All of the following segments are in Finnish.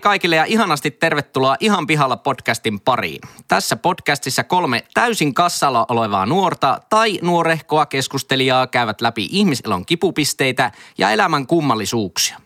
Kaikille ja ihanasti tervetuloa Ihan pihalla podcastin pariin. Tässä podcastissa kolme täysin kassalla olevaa nuorta tai nuorehkoa keskustelijaa käyvät läpi ihmiselon kipupisteitä ja elämän kummallisuuksia.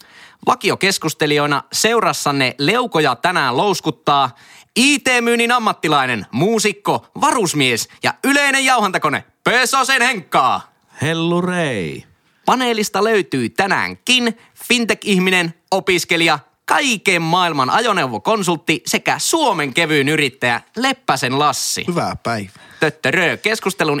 Vakiokeskustelijoina seurassanne leukoja tänään louskuttaa IT-myynnin ammattilainen, muusikko, varusmies ja yleinen jauhantakone Pesosen Henkkaa. Hellurei. Paneelista löytyy tänäänkin fintech-ihminen, opiskelija, kaiken maailman ajoneuvokonsultti sekä Suomen kevyyn yrittäjä Leppäsen Lassi. Hyvää päivää. Töttörö. Keskustelun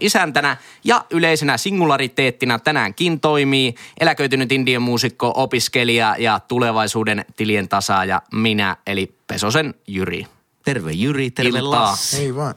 isäntänä ja yleisenä singulariteettina tänäänkin toimii eläköitynyt indian muusikko, opiskelija ja tulevaisuuden tilien tasaaja minä, eli Pesosen Jyri. Terve Jyri, terve Iltaa. Lassi. Ei vaan.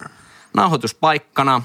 Nauhoituspaikkana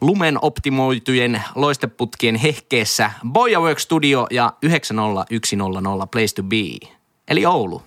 lumen optimoitujen loisteputkien hehkeessä Boya Work Studio ja 90100 Place to Be. Eli Oulu.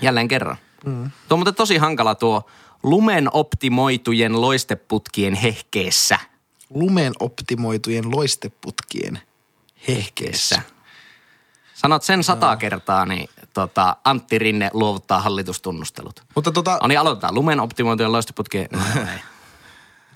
Jälleen kerran. Mm. Tuo on muuten tosi hankala tuo lumen optimoitujen loisteputkien hehkeessä. Lumen optimoitujen loisteputkien hehkeessä. Sanot sen sata kertaa, niin tota, Antti Rinne luovuttaa hallitustunnustelut. Mutta tota, No niin, aloitetaan. Lumen optimoitujen loisteputkien...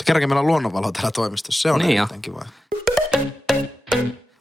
Kerrankin meillä on luonnonvalo täällä toimistossa. Se on Niin jo. erittäin kiva.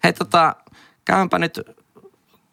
Hei tota, käymänpä nyt,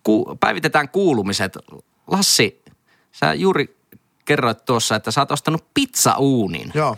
ku, päivitetään kuulumiset. Lassi, sä juuri kerroit tuossa, että sä oot ostanut pizzauunin. Joo.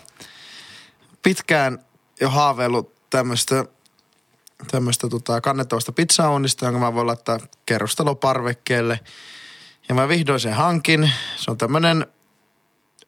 Pitkään jo haaveillut tämmöistä tämmöistä tota, kannettavasta pizzauunista, jonka mä voin laittaa kerrostaloparvekkeelle. Ja mä vihdoin sen hankin. Se on tämmöinen,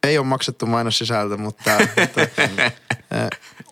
ei ole maksettu mainossisältö, mutta, mutta ä,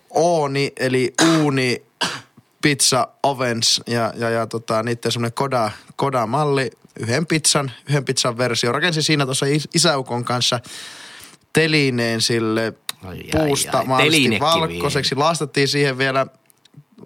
Ooni, eli uuni, pizza ovens ja, ja, ja tota, niiden semmoinen koda, koda-malli, yhden pizzan, yhden pizzan versio. Rakensin siinä tuossa is- isäukon kanssa telineen sille Ai, ai, puusta ai, telinekivi. valkoiseksi. Laastattiin siihen vielä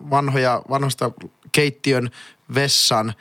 vanhoja, vanhoista keittiön vessan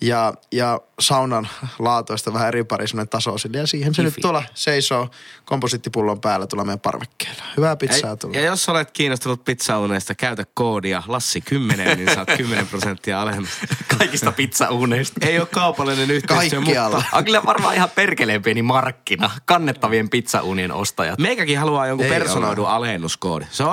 ja, ja saunan laatoista vähän eri pari semmoinen taso sille. Ja siihen se Kifi. nyt tuolla seisoo komposittipullon päällä tuolla meidän parvekkeella. Hyvää pizzaa tullut. Ja jos olet kiinnostunut pizzauneista, käytä koodia Lassi10, niin saat 10 prosenttia alennusta. Kaikista pizzauuneista. Ei ole kaupallinen yhteistyö, Kaikkialla. mutta On kyllä varmaan ihan perkeleen pieni markkina. Kannettavien pizzauunien ostajat. meikäkin haluaa jonkun Ei personoidun alennuskoodi. Se on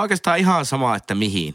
oikeastaan ihan sama, että mihin.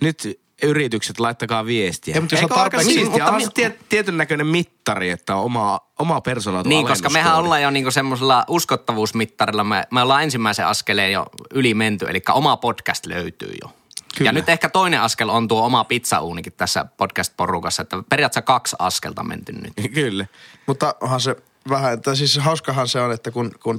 Nyt yritykset, laittakaa viestiä. Ei, mutta jos Eikö on tarpeeksi- siistiä? Mutta on mi- se tie, tietyn näköinen mittari, että on oma, oma personoitu Niin, koska mehän ollaan jo niinku semmoisella uskottavuusmittarilla, me, me ollaan ensimmäisen askeleen jo yli menty, eli oma podcast löytyy jo. Kyllä. Ja nyt ehkä toinen askel on tuo oma pizzauunikin tässä podcast-porukassa, että periaatteessa kaksi askelta menty nyt. Kyllä. Mutta onhan se vähän, tai siis hauskahan se on, että kun, kun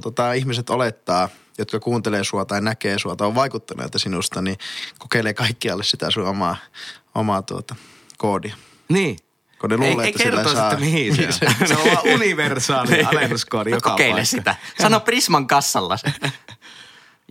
tota ihmiset olettaa, jotka kuuntelee sua tai näkee sua tai on vaikuttaneita sinusta, niin kokeilee kaikkialle sitä sun omaa, omaa tuota, koodia. Niin. Kun ne Ei, luulee, ei että sillä kertoisi, saa- että mihin se on. Se on vaan universaali alennuskoodi joka Kokeile paikkaan. sitä. Sano Prisman kassalla se.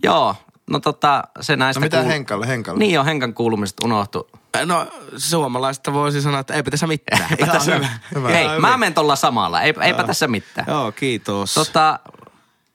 Joo, no tota, se näistä No mitä kuul- Henkalle, Henkalle? Niin jo, Henkan kuulumiset unohtu. No suomalaista voisi sanoa, että eipä tässä mitään. Eipä Ihan tässä, hyvä. hyvä. Hei, Ihan mä menen tuolla samalla, Eipä, eipä tässä mitään. Joo, kiitos. Tota,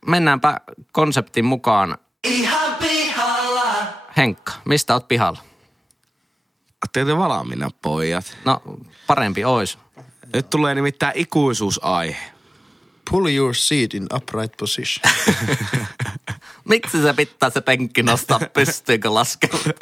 mennäänpä konseptin mukaan. Ihan pihalla. Henkka, mistä oot pihalla? Ootteko te valmiina, pojat? No, parempi ois. Nyt tulee nimittäin ikuisuusaihe. Pull your seat in upright position. Miksi se pitää se penkki nostaa pystyykö laskella?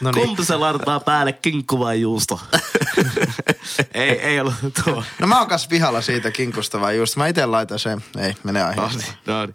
No niin. Kumpi se laitetaan päälle, kinkku vai juusto? ei, ei ollut tuo. No mä oon kanssa pihalla siitä kinkusta vai just. Mä itse laitan sen. Ei, mene aiheesta. No niin.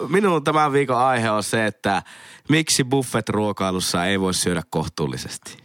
Uh, minun tämän viikon aihe on se, että miksi buffet-ruokailussa ei voi syödä kohtuullisesti.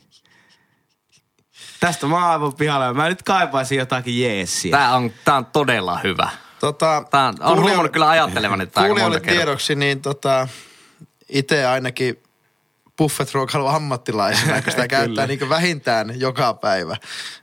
Tästä mä oon aivan pihalla. Mä nyt kaipaisin jotakin jeesiä. Tää on, tää on todella hyvä. Tota, Tää on, on huomannut kyllä ajattelevan, että aika monta Kuulijoille kertaa. tiedoksi, niin tota, itse ainakin buffet-ruokailun ammattilaisena, kun sitä käyttää niin vähintään joka päivä,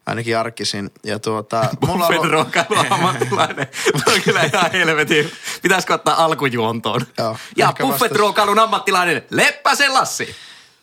ainakin arkisin. Ja tuota, mulla on Buffet-ruokailu ammattilainen. Tuo on kyllä ihan helvetin. Pitäisikö ottaa alkujuontoon? Joo, ja buffet-ruokailun ammattilainen Leppäsen Lassi.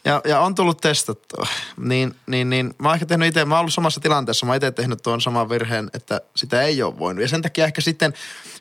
ja, ja, on tullut testattua. Niin, niin, niin mä oon ehkä tehnyt itse, mä oon ollut samassa tilanteessa, mä oon itse tehnyt tuon saman virheen, että sitä ei ole voinut. Ja sen takia ehkä sitten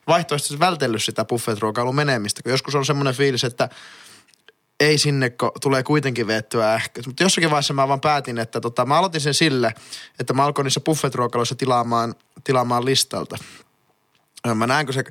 vaihtoehtoisesti vältellyt sitä buffet-ruokailun menemistä, kun joskus on semmoinen fiilis, että ei sinne, kun tulee kuitenkin veettyä ähkö. Mutta jossakin vaiheessa mä vaan päätin, että tota, mä aloitin sen sille, että mä alkoin niissä buffet-ruokailuissa tilaamaan, tilaamaan listalta. mä näen, kun se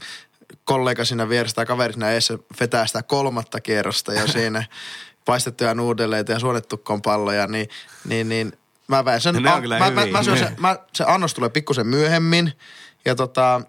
kollega siinä vieressä tai kaveri siinä edessä vetää sitä kolmatta kierrosta jo siinä paistettuja nuudeleita ja suonetukkoon palloja, niin, niin, niin mä väin sen. Ne on kyllä mä, mä, mä, syön se, mä, se annos tulee pikkusen myöhemmin ja tota,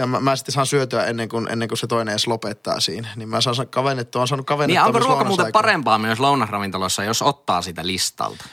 ja mä, mä sitten saan syötyä ennen kuin, ennen kuin se toinen edes lopettaa siinä. Niin mä saan kavennettua, on saanut Niin kavennettua onko myös ruoka muuten parempaa myös lounasravintolossa, jos ottaa sitä listalta?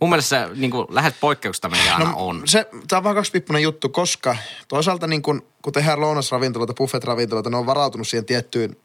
Mun mielestä se niin kuin, lähes poikkeuksesta meillä aina on. No, Se, tämä on vähän kaksipippunen juttu, koska toisaalta niin kun, kun tehdään lounasravintoloita, buffet-ravintoloita, ne on varautunut siihen tiettyyn,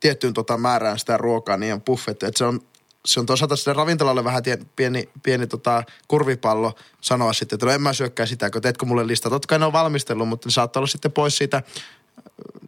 tiettyyn tota määrään sitä ruokaa, niin on buffet. Et se on, se on toisaalta sille ravintolalle vähän tie, pieni, pieni tota, kurvipallo sanoa sitten, että no en mä syökkää sitä, kun teetkö mulle listaa. Totta kai ne on valmistellut, mutta ne saattaa olla sitten pois siitä.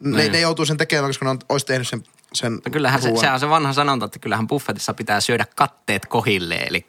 Ne, Niin. ne joutuu sen tekemään, koska ne on, olisi tehnyt sen, sen No kyllähän se, sehän on se vanha sanonta, että kyllähän buffetissa pitää syödä katteet kohilleen. Eli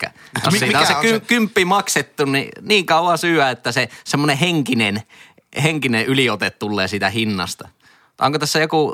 jos Mi- siitä on se, on ky- se- kymppi maksettu, niin niin kauan syö, että se semmoinen henkinen, henkinen yliote tulee siitä hinnasta. Onko tässä joku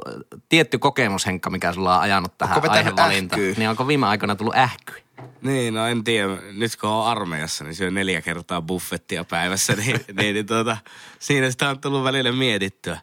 tietty kokemus, Henkka, mikä sulla on ajanut tähän Onko aihevalintaan? Niin onko viime aikoina tullut ähky? Niin, no en tiedä. Nyt kun on armeijassa, niin syö neljä kertaa buffettia päivässä, niin, niin, niin tuota, siinä sitä on tullut välillä mietittyä.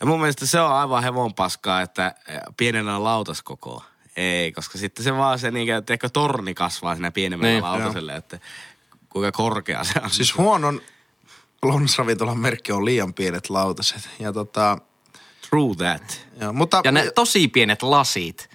Ja mun mielestä se on aivan hevon paskaa, että pienenä on lautaskokoa. Ei, koska sitten se vaan se niin että ehkä torni kasvaa siinä pienemmällä Niin, lautaselle, että kuinka korkea se on. Siis huonon lounasravintolan merkki on liian pienet lautaset. Ja tota, True that. joo, mutta Ja ne tosi pienet lasit.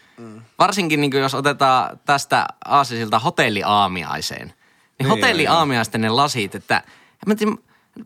Varsinkin niin jos otetaan tästä aasisilta hotelliaamiaiseen. Niin, Niin, hotelliaamiaisten ne lasit, että mä tiedä,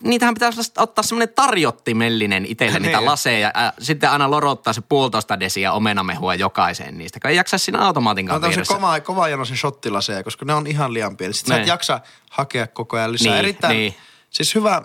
niitähän pitäisi ottaa semmoinen tarjottimellinen itselle niitä Niin. laseja. Ja sitten aina lorottaa se puolitoista desiä omenamehua jokaiseen niistä. Kun ei jaksa siinä automaatin Ne kanssa tämmöisiä vieressä. kova, kova janoisen shottilaseja, koska ne on ihan liian pieni. Sitten sä et Niin. jaksa hakea koko ajan lisää. Niin, Erittäin, niin. siis hyvä,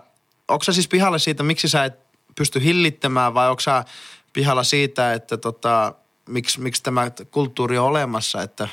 onko sä siis pihalla siitä, miksi sä et pysty hillittämään vai onko sä pihalla siitä, että tota, miksi, miksi tämä kulttuuri on olemassa, että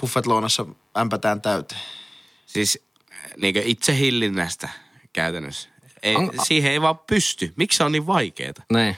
buffetlounassa ämpätään täyteen? Siis niin itse hillinnästä käytännössä. Ei, On- siihen ei vaan pysty. Miksi se on niin vaikeeta? Niin.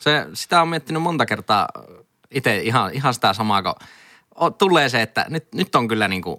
Se, sitä on miettinyt monta kertaa itse ihan, ihan sitä samaa, kun tulee se, että nyt, nyt on kyllä niin kuin,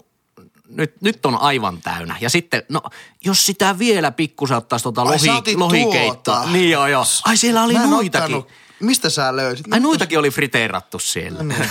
nyt, nyt on aivan täynnä. Ja sitten, no jos sitä vielä pikkusen ottaisi tuota lohi, lohikeittoa. tuota. Niin joo joo. Ai siellä oli Mä en muitakin. ottanut. Mistä sä löysit? Ai noitakin oli friteerattu siellä. Niin,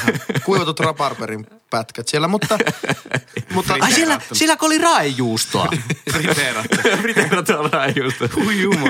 kuivatut raparperin pätkät siellä, mutta, mutta Ai siellä, siellä kun oli raejuustoa. Friteerattu. friteerattua raejuustoa. Ui jumala.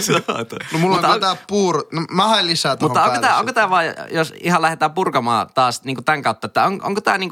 Saata. no mulla Mutta on on- tää puuro. No, mä haen lisää tuohon Mutta onko sit. onko tämä vaan, jos ihan lähdetään purkamaan taas niin tämän kautta, että on, onko tämä niin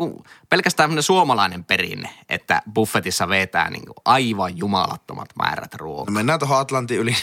pelkästään tämmöinen suomalainen perinne, että buffetissa vetää niin aivan jumalattomat määrät No ruokaa? mennään tuohon Atlantin yli.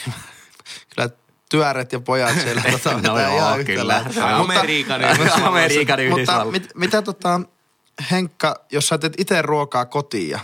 Kyllä työret ja pojat siellä. tota, No joo, ihan yhtä kyllä. Mutta- Amerikan Amerikan Mutta mit, mitä tota, Henkka, jos sä teet itse ruokaa kotiin ja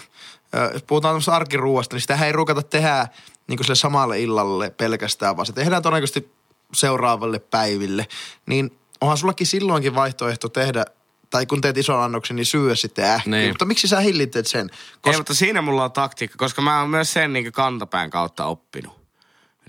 jos puhutaan tämmöistä arkiruuasta, niin sitä ei ruukata tehdä niin kuin sille samalle illalle pelkästään, vaan se tehdään todennäköisesti seuraavalle päiville. Niin onhan sullakin silloinkin vaihtoehto tehdä, tai kun teet ison annoksen, niin syö sitten ähkyä. Niin. Mutta miksi sä hillität sen? Ei, Koska mutta siinä mulla on taktiikka, koska mä oon myös sen niin kantapään kautta oppinut.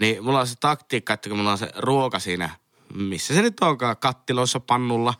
Niin mulla on se taktiikka, että kun mulla on se ruoka siinä, missä se nyt onkaan, kattiloissa, pannulla,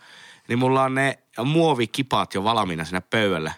niin mulla on ne muovikipat jo valmiina siinä pöydällä.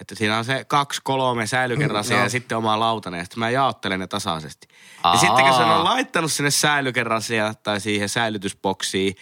Että siinä on se kaksi, kolme säilykerasia Mm, ja sitten oma lautanen, ja sitten mä jaottelen ne tasaisesti. Aa. Ja sitten kun se on laittanut sinne säilykerasia tai siihen säilytysboksiin,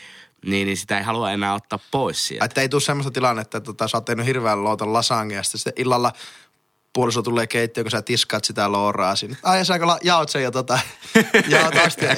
niin, niin sitä ei halua enää ottaa pois sieltä. Että ei tule semmoista tilannetta, että tota, sä oot tehnyt hirveän loutan lasagne ja sitten illalla puoliso tulee keittiöön, kun sä tiskaat sitä looraa sinne. Ai, ja sä la- jaot sen ja tota, jaot astia.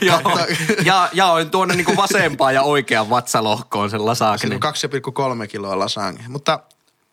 Joo, Katso- ja, jaoin tuonne niin kuin vasempaan ja oikean vatsalohkoon sen Siinä lasaakin. on 2,3 kiloa lasagne. Mutta,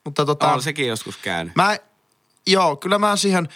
mutta tota, On sekin joskus käynyt. mä, joo, kyllä mä siihen,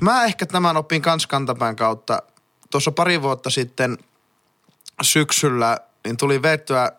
mä ehkä tämän opin kans kantapään kautta. Tuossa pari vuotta sitten syksyllä, niin tuli vettyä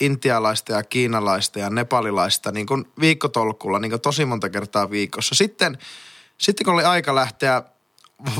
intialaista ja kiinalaista ja nepalilaista niin kuin viikkotolkulla niin kuin tosi monta kertaa viikossa. Sitten, sitten kun oli aika lähteä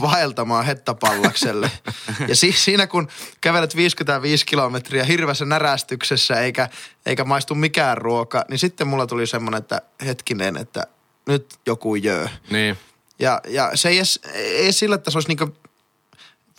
vaeltamaan hettapallakselle. ja si- siinä kun kävelet 55 kilometriä hirveässä närästyksessä eikä, eikä maistu mikään ruoka, niin sitten mulla tuli semmoinen, että hetkinen, että nyt joku jöö. Niin. Ja, ja se ei edes, ei sillä, että se olisi niinku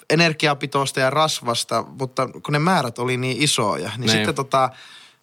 energiapitoista ja rasvasta, mutta kun ne määrät oli niin isoja, niin Niin. sitten tota,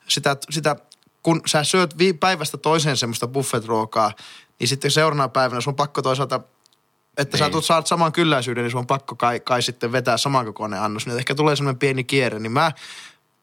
sitä, sitä, kun sä syöt vi- päivästä toiseen semmoista buffet-ruokaa, niin sitten seuraavana päivänä sun on pakko toisaalta että sä tulet, saat saman kylläisyyden, niin sun on pakko kai, kai sitten vetää samankokoinen annos. Niin ehkä tulee semmoinen pieni kierre. Niin mä,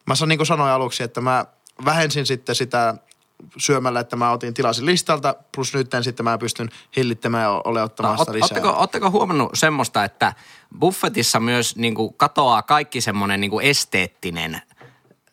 mä niin kuin sanoin aluksi, että mä vähensin sitten sitä syömällä, että mä otin tilasin listalta, plus nyt sitten mä pystyn hillittämään ja ole ottamaan No, sitä lisää. Oletteko, ootteko huomannut semmoista, että buffetissa myös niin kuin katoaa kaikki semmoinen niin kuin esteettinen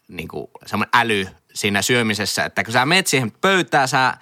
niin kuin semmoinen äly siinä syömisessä, että kun sä meet siihen pöytään, sä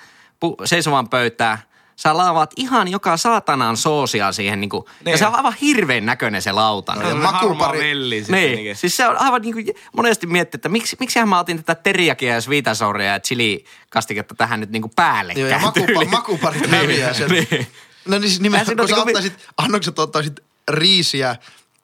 pu- seisovaan pöytään, sä laavaat ihan joka saatanan soosia siihen niin kuin, ja Niin. se on aivan hirveän näköinen se lauta. No, niin. ja makupari- velli Niin, niinkin. siis se on aivan niin kuin, monesti miettiä, että miksi, miksihän mä otin tätä teriakia ja sweetasouria ja chili-kastiketta tähän nyt niin kuin päällekään. Joo, ja makupa, tyyliin. makuparit häviää sieltä. niin. No niin siis nimenomaan, kun sä ole niinku- ottaisit, annokset ottaisit riisiä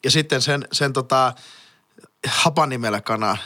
ja sitten sen, sen tota, hapanimellä kanaa.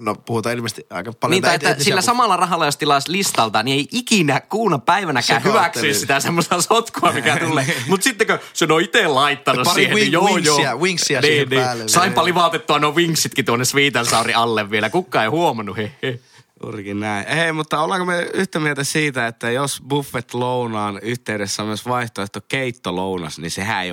No puhutaan ilmeisesti aika paljon. Niin, tai että sillä buff- samalla rahalla, jos tilaisi listalta, niin ei ikinä kuuna päivänäkään Se hyväksy sitä semmoista sotkua, mikä tulee. Mutta sitten kun se on itse laittanut Pari siihen, niin wing- joo wingsia- joo. wingsia niin, siihen niin. päälle. Sainpa livautettua nuo wingsitkin tuonne Sourin alle vielä. Kukaan ei huomannut. He, he. Juurikin näin. Hei, mutta ollaanko me yhtä mieltä siitä, että jos buffet lounaan yhteydessä on myös vaihtoehto keittolounas, niin sehän ei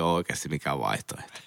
ole oikeasti mikään vaihtoehto.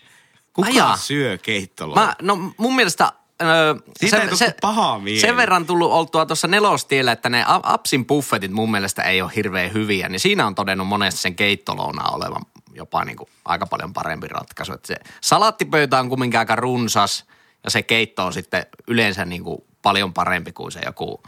Kuka Ajaa. syö keittolounas? Mä, no mun mielestä... Öö, Siitä ei tule pahaa mieli. Sen verran tullut oltua tuossa nelostiellä, että ne Apsin buffetit mun mielestä ei ole hirveän hyviä, niin siinä on todennut monesti sen keittolouna olevan jopa niin kuin aika paljon parempi ratkaisu. Että se salaattipöytä on kumminkin aika runsas ja se keitto on sitten yleensä niin kuin paljon parempi kuin se joku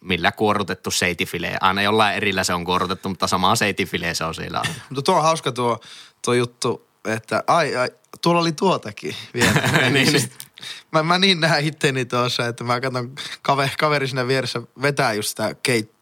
millä kuorutettu seitifile. Aina jollain erillä se on kuorutettu, mutta sama seitifile se on siellä. Mutta tuo on hauska tuo, tuo juttu, että ai, ai, tuolla oli tuotakin vielä. Niin, niin, niin. siis, mä, mä niin näen itteni tuossa, että mä katson kaveri, kaveri siinä vieressä vetää just sitä keit...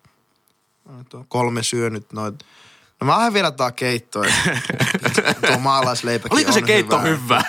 Tuo kolme syönyt noin. No mä aion vielä tää keittoa. tuo maalaisleipäkin Oliko se on keitto hyvä?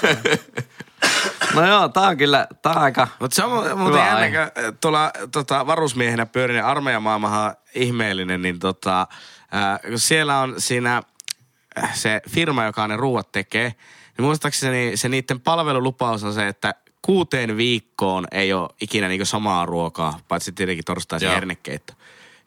no joo, tää on kyllä, tää on aika... Mutta se on mu- muuten Hyvä jännä, kun tuolla tota, varusmiehenä pyörin, niin armeijamaailmahan on ihmeellinen, niin tota, kun siellä on siinä äh, se firma, joka ne ruuat tekee, niin muistaakseni se niiden palvelulupaus on se, että kuuteen viikkoon ei ole ikinä niinku samaa ruokaa, paitsi tietenkin torstaisin hernekeitto.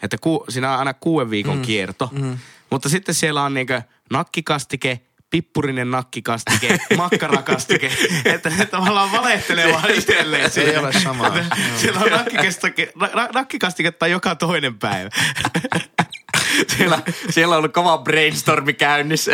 Että ku, siinä on aina kuuden viikon mm. kierto. Mm. Mutta sitten siellä on niinku nakkikastike, pippurinen nakkikastike, makkarakastike, että ne tavallaan valehtelee vaan itselleen. Ei ole samaa. Siellä on nakkikastike, na, na- nakkikastiketta joka toinen päivä. Siellä, siellä on ollut kova brainstormi käynnissä.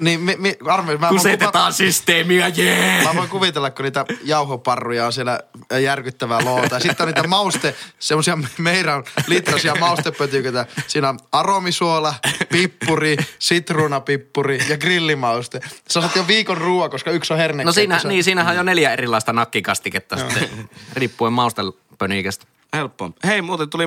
Niin, mi, mi, Arme, mä, Kusetetaan systeemiä, jee! Mä voin kuvitella, kun niitä jauhoparruja on siellä järkyttävää loota. Ja sitten on niitä mauste, semmosia meidän litrasia maustepötyköitä. Siinä on aromisuola, pippuri, sitruunapippuri ja grillimauste. Sä saat jo viikon ruoa, koska yksi on herne. No siinä, niin, siinähän on jo neljä erilaista nakkikastiketta sitten, riippuen maustelpönikästä. Helppo. Hei, muuten tuli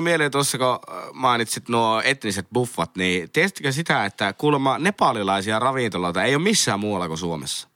mieleen tuossa, kun äh, mainitsit nuo etniset buffat, niin tiesittekö sitä, että kuulemma nepalilaisia ravintoloita ei ole missään muualla kuin Suomessa?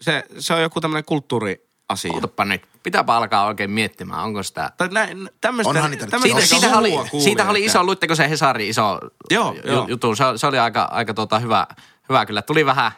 Se, se on joku tämmöinen kulttuuriasia. Ootapa nyt. Pitääpä alkaa oikein miettimään, onko sitä... Tai näin, tämmöistä, Onhan niitä tämmöistä Siitä, oli, siitä iso, luitteko se Hesarin iso Joo, ju- joo. juttu? Se, se oli aika, aika tuota hyvä, hyvä kyllä. Tuli vähän,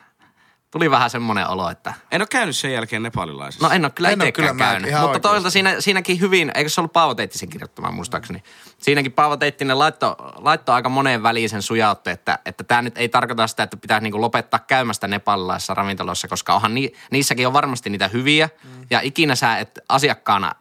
tuli vähän semmoinen olo, että... En ole käynyt sen jälkeen nepalilaisessa. No en ole kyllä itsekään kyllä käynyt. ihan Mutta oikeesti. toisaalta siinä, siinäkin hyvin, eikö se ollut Paavo Teittisen kirjoittama muistaakseni? Siinäkin Paavo Teittinen laittoi laitto aika moneen väliin sen sujauttu, että, että tämä nyt ei tarkoita sitä, että pitää niinku lopettaa käymästä nepalilaisissa ravintoloissa, koska onhan ni, niissäkin on varmasti niitä hyviä. Mm. Ja ikinä sä et asiakkaana,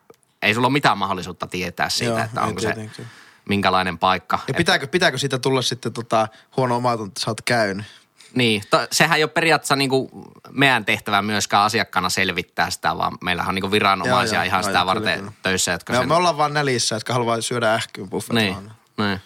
ei sulla ole mitään mahdollisuutta tietää siitä, Joo, että onko se tietenkin. minkälainen paikka. Ja pitääkö, pitääkö siitä tulla sitten tota, huono omatunto, että sä oot käynyt? Niin, to, sehän ei ole periaatteessa niinku meidän tehtävä myöskään asiakkaana selvittää sitä, vaan meillähän on niinku viranomaisia Joo, joo, ihan joo, sitä joo, varten kyllä, kyllä. töissä, jotka Me, sen... me ollaan vaan nälissä, jotka haluaa syödä ähkyyn buffet. Niin, niin.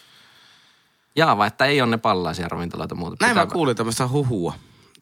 Jaava, että ei ole ne pallaisia ravintoloita muuta. Näin mä Pitääpä- kuulin tämmöistä huhua.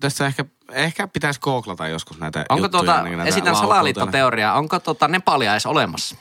Tässä ehkä, ehkä pitäisi googlata joskus näitä Onko juttuja. tuota, niin näitä esitän salaliittoteoriaa, onko tuota Nepalia edes olemassa?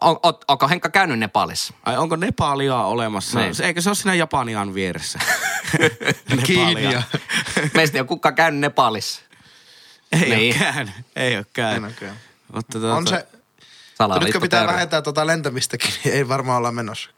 On, on, onko Henkka käynyt Nepalissa? Ai onko Nepalia olemassa? Niin. Se, eikö se ole siinä Japanian vieressä? Kiinia. Meistä ei ole kukaan käynyt Nepalissa. Ei Niin. ole käynyt. Ei ole käynyt. Mutta tuota, On se, nyt kun pitää vähentää tota lentämistäkin, niin ei varmaan olla menossa.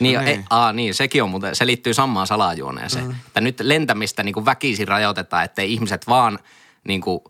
Niin, Niin. ei, aa, niin, sekin on muuten, se liittyy samaan salajuoneeseen. Mm. Että nyt lentämistä niin kuin väkisin rajoitetaan, ettei ihmiset vaan niin kuin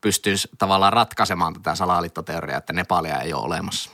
pystyisi tavallaan ratkaisemaan tätä salaliittoteoriaa, että Nepalia ei ole olemassa.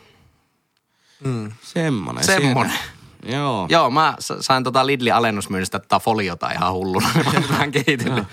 Semmonen. Semmonen. Siellä. Joo. Joo, mä sa- sain tota Lidlin alennusmyynnistä tätä foliota ihan hulluna. Mä oon vähän kehitellyt.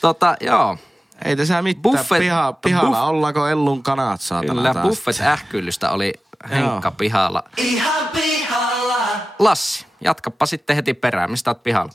Tota, joo. Ei tässä mitään. Buffet- Piha, pihalla buff- ollaanko Ellun kanat saatana Kyllä, taas. Buffet ähkyllystä oli Henkka pihalla. Ihan pihalla. Lassi, jatkappa sitten heti perään. Mistä oot pihalla?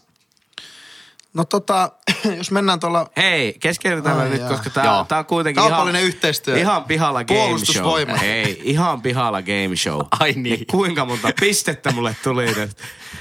No tota, jos mennään tuolla Hei, keskeytetään Ai nyt, jaa. koska tää, Joo. tää on kuitenkin ihan, yhteistyö. ihan pihalla game show. Puolustusvoima. Ei, ihan pihalla game show. Ai niin. kuinka monta pistettä mulle tuli nyt?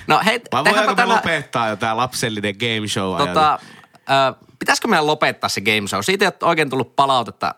No hei, Vai tehdäänpä voidaanko me tänä- lopettaa jo tää lapsellinen game show Tota, ö, pitäisikö meidän lopettaa se game show? Siitä ei ole oikein tullut palautetta,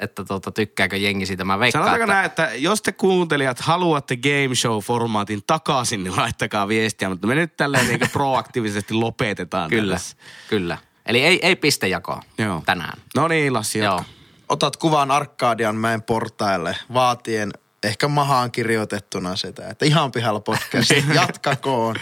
että tota, tykkääkö jengi siitä. Mä veikkaan, Sanotaanko että... näin, että jos te kuuntelijat haluatte game show-formaatin takaisin, niin laittakaa viestiä, mutta me nyt tälleen niin proaktiivisesti lopetetaan. Kyllä, tällaista. kyllä. Eli ei, ei pistejakoa Joo. tänään. No niin, Lassi, Joo. otat kuvan Arkadian mäen portaille vaatien ehkä mahaan kirjoitettuna sitä, että ihan pihalla podcast, jatkakoon.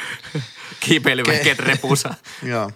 Kiipeilyvehkeet repussa. Joo.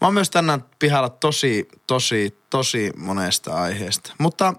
Mä oon myös tänään pihalla tosi, tosi, tosi monesta aiheesta. Mutta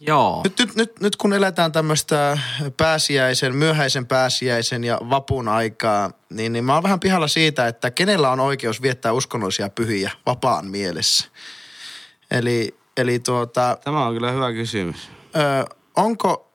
Joo. nyt, nyt, nyt, nyt kun eletään tämmöistä pääsiäisen, myöhäisen pääsiäisen ja vapun aikaa, niin, niin mä oon vähän pihalla siitä, että kenellä on oikeus viettää uskonnollisia pyhiä vapaan mielessä. Eli, eli tuota, Tämä on kyllä hyvä kysymys. ö, onko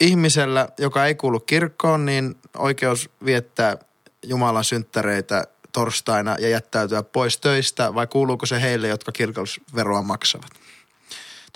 ihmisellä, joka ei kuulu kirkkoon, niin oikeus viettää Jumalan synttäreitä torstaina ja jättäytyä pois töistä, vai kuuluuko se heille, jotka kirkollisveroa maksavat?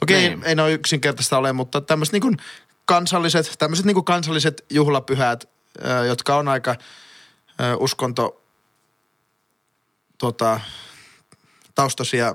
Toki ei, Niin. ei ne ole yksinkertaista ole, mutta tämmöiset niin kansalliset, tämmöiset niin kansalliset juhlapyhät, jotka on aika uskonto tota, taustaisia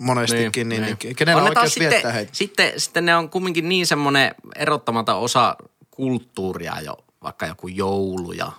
monestikin, niin, niin, niin kenellä on, oikeus viettää sitten, heitä? Sitten, sitten ne on kumminkin niin semmoinen erottamaton osa kulttuuria jo, vaikka joku joulu ja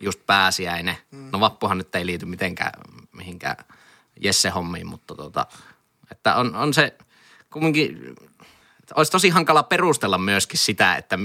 just pääsiäinen. Mm. No vappuhan nyt ei liity mitenkään mihinkään Jesse-hommiin, mutta tota, että on, on se kumminkin, olisi tosi hankala perustella myöskin sitä, että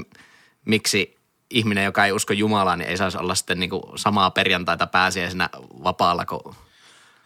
miksi ihminen, joka ei usko Jumalaa, niin ei saisi olla sitten niin samaa perjantaita pääsiäisenä vapaalla kuin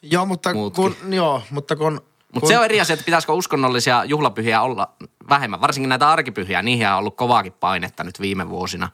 Joo, mutta muutkin. kun, joo, mutta kun... mutta kun, se on eri asia, että pitäisikö uskonnollisia juhlapyhiä olla vähemmän. Varsinkin näitä arkipyhiä, niihin on ollut kovaakin painetta nyt viime vuosina.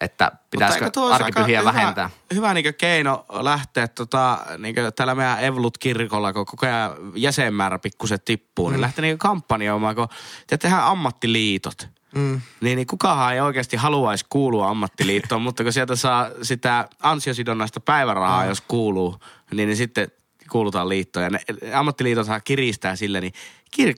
Että pitäisikö arkipyhiä vähentää. Hyvä, hyvä niin keino lähteä tota, niin täällä meidän Evlut-kirkolla, kun koko ajan jäsenmäärä pikkusen tippuu, mm. niin lähteä niin kampanjoimaan, kun te tehdään ammattiliitot. Mm. Niin, niin kukahan ei oikeasti haluaisi kuulua ammattiliittoon, mutta kun sieltä saa sitä ansiosidonnaista päivärahaa, mm. jos kuuluu, niin, niin sitten kuulutaan liittoon. Ja ne, ammattiliitothan kiristää sille, niin kir,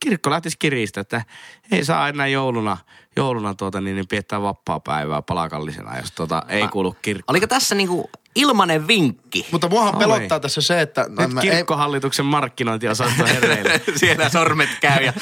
kirkko lähtisi kiristää, että ei saa enää jouluna, jouluna tuota, niin, niin piettää vapaa-päivää palakallisena, jos tuota, ei kuulu kirkkoon. Oliko tässä niinku ilmanen vinkki? Mutta muahan Oi. pelottaa tässä se, että... no Nyt mä- ei, kirkkohallituksen markkinointiosasto hereillä. Siellä sormet käy ja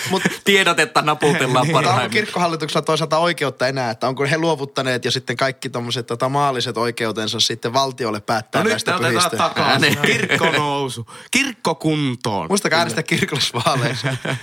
tiedotetta naputellaan onko parhaimmin. kirkkohallituksella toisaalta oikeutta enää, että onko he luovuttaneet jo sitten kaikki tommoset tota, maalliset oikeutensa sitten valtiolle päättää No nyt näistä otetaan pyhistä? takaisin. Niin. Kirkko nousu. Kirkko kuntoon. Muistakaa äänestää kirkollisvaaleissa.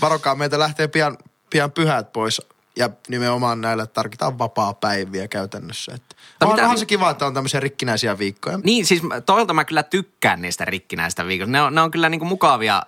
Varokaa, meiltä lähtee pian, pian pyhät pois ja nimenomaan näillä tarkitaan vapaa-päiviä käytännössä. Että on, mitä- onhan se kiva, että on tämmöisiä rikkinäisiä viikkoja. Niin, siis mä- toisaalta mä kyllä tykkään niistä rikkinäistä viikosta. Ne on, ne on kyllä niinku mukavia,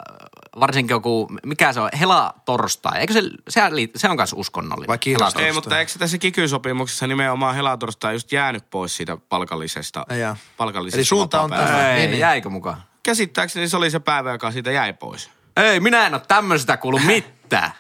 varsinkin joku, mikä se on, hela-torstai. Eikö se, se, se on kanssa uskonnollinen? Vai kiinnostaa? Ei, mutta eikö tässä kikysopimuksessa nimenomaan helatorsta just jäänyt pois siitä palkallisesta, Ei jaa. palkallisesta Eli suunta on tämä. Ei, Niin, niin. jäikö mukaan? Käsittääkseni se oli se päivä, joka siitä jäi pois. Ei, minä en ole tämmöisestä kuullut mitään.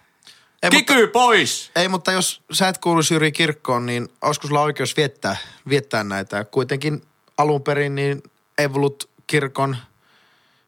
Ei, Kiky pois! Ei, mutta jos sä et kuulu Jyri kirkkoon, niin olisiko sulla oikeus viettää, viettää näitä? Kuitenkin alun perin niin ei ollut kirkon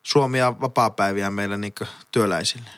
suomia vapaapäiviä meille niin työläisille.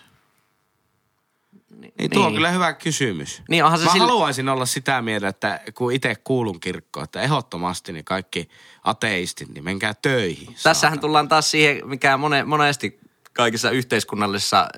Niin, tuo on Niin. kyllä hyvä kysymys. Niin, onhan se Mä sillä- haluaisin olla sitä mieltä, että kun itse kuulun kirkkoon, että ehdottomasti niin kaikki ateistit, niin menkää töihin. Tässähän tullaan taas siihen, mikä mone, monesti kaikissa yhteiskunnallisissa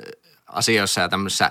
asioissa ja tämmöisissä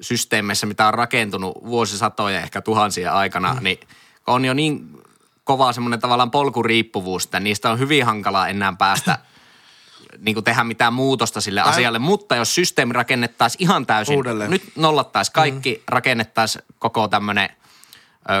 systeemeissä, mitä on rakentunut vuosisatoja, ehkä tuhansien aikana, mm. niin on jo niin kova semmoinen tavallaan polkuriippuvuus, että niistä on hyvin hankalaa enää päästä niin kuin tehdä mitään muutosta sille Tai- asialle. Mutta jos systeemi rakennettaisiin ihan täysin, Uudelleen. nyt nollattaisiin kaikki, mm. rakennettaisiin koko tämmöinen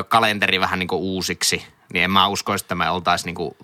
kalenteri vähän niin kuin uusiksi, niin en mä usko, että me oltaisiin niin kuin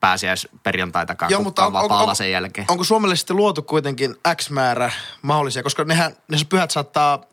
pääsiäisperjantaitakaan Joo, mutta on, on, vapaalla on, sen jälkeen. onko Suomelle sitten luotu kuitenkin X määrä mahdollisia, koska nehän, ne pyhät saattaa,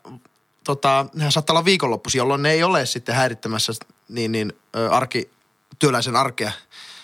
tota, nehän saattaa olla viikonloppuisin, jolloin ne ei ole sitten häirittämässä niin, niin arki, työläisen arkea.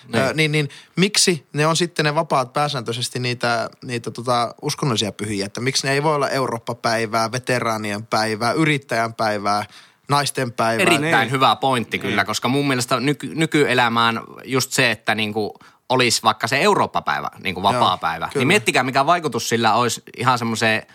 Niin. Ö, niin, niin miksi ne on sitten ne vapaat pääsääntöisesti niitä, niitä tota, uskonnollisia pyhiä, että miksi ne ei voi olla Eurooppa-päivää, veteraanien päivää, yrittäjän päivää, naisten päivää. Erittäin Niin. hyvä pointti kyllä, koska mun mielestä nyky, nykyelämään just se, että niinku olisi vaikka se Eurooppa-päivä, niin kuin vapaa-päivä, kyllä. niin miettikää mikä vaikutus sillä olisi ihan semmoiseen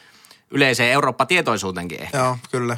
yleiseen Eurooppa-tietoisuutenkin ehkä. Joo, kyllä.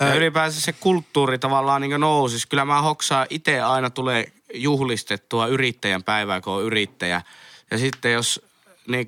Ja ylipäänsä se kulttuuri tavallaan niin nousisi. Kyllä mä hoksaan itse aina tulee juhlistettua yrittäjän päivää, kun on yrittäjä. Ja sitten jos niin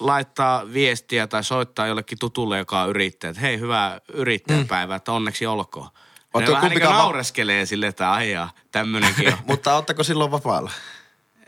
laittaa viestiä tai soittaa jollekin tutulle, joka on yrittäjä, että hei, hyvää yrittäjän päivää, että onneksi olkoon. Ne Ootteko vähän niin kumpikaan va- naureskelee sille, että aijaa, tämmöinenkin on. Mutta ootteko silloin vapaalla?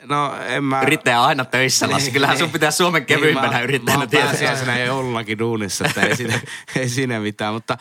No en mä... Yrittäjä on aina töissä, Lassi. Niin, Kyllähän sun niin. pitää Suomen kevyimpänä Niin, mä- yrittäjänä Mä oon tietää. ja joulunakin duunissa, että ei siinä, ei siinä mitään. Mutta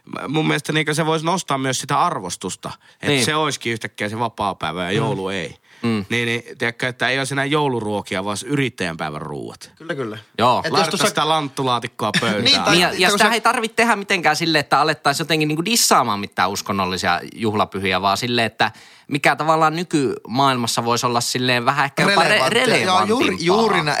mun mielestä niin se voisi nostaa myös sitä arvostusta. Että Niin. se olisikin yhtäkkiä se vapaa-päivä ja joulu ei. Mm. Niin, niin tiedätkö, että ei olisi enää jouluruokia, vaan yrittäjän päivän ruuat. Kyllä, kyllä. Joo. Laittaa tuossa sitä lanttulaatikkoa pöytään. Niin, tai- Niin, ja, ja kun sitä se- ei tarvitse tehdä mitenkään sille, että alettaisiin jotenkin niinku dissaamaan mitään uskonnollisia juhlapyhiä, vaan sille, että mikä tavallaan nykymaailmassa voisi olla silleen vähän ehkä jopa re- relevanttia. Joo, juuri, juuri näin,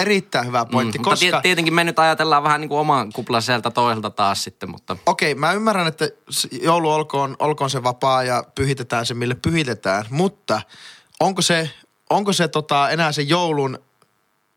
erittäin hyvä pointti, Mm, koska... Mutta tie- tietenkin me nyt ajatellaan vähän niin kuin oman kuplaselta toiselta taas sitten, mutta Okei, mä ymmärrän, että joulu olkoon, olkoon se vapaa ja pyhitetään se, mille pyhitetään, mutta onko se, onko se tota, enää se joulun,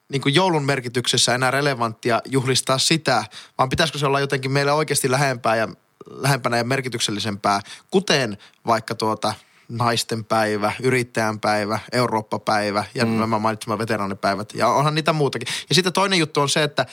niin kuin joulun merkityksessä enää relevanttia juhlistaa sitä, vaan pitäisikö se olla jotenkin meille oikeasti lähempää ja, lähempänä ja merkityksellisempää, kuten vaikka tuota naisten päivä, yrittäjän päivä, Eurooppa-päivä ja mm. nämä mainitsemaan veteraanipäivät. Ja onhan niitä muutakin. Ja sitten toinen juttu on se, että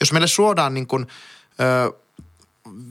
jos meille suodaan niin kuin, ö,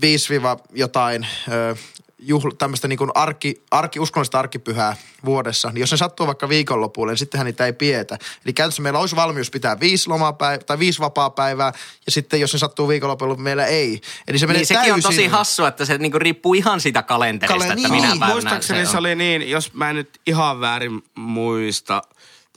5 jotain ö, juhl, tämmöistä niin kuin arki, arki, uskonnollista arkipyhää vuodessa, niin jos ne sattuu vaikka viikonlopulle, niin sittenhän niitä ei pietä. Eli käytännössä meillä olisi valmius pitää viisi lomapäivää tai viisi vapaa-päivää, ja sitten jos ne sattuu viikonlopulle, meillä ei. Eli se menee niin sekin täysin... on tosi hassua, että se niinku riippuu ihan siitä kalenterista, Kale- että niin, minä niin, päivänä Muistaakseni se, on. oli niin, jos mä en nyt ihan väärin muista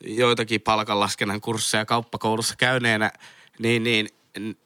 joitakin palkanlaskennan kursseja kauppakoulussa käyneenä, niin, niin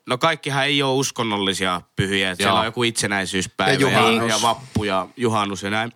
no kaikkihan ei ole uskonnollisia pyhiä. Että Joo. siellä on joku itsenäisyyspäivä Ja ja, juhannus. ja, vappu ja juhannus ja näin.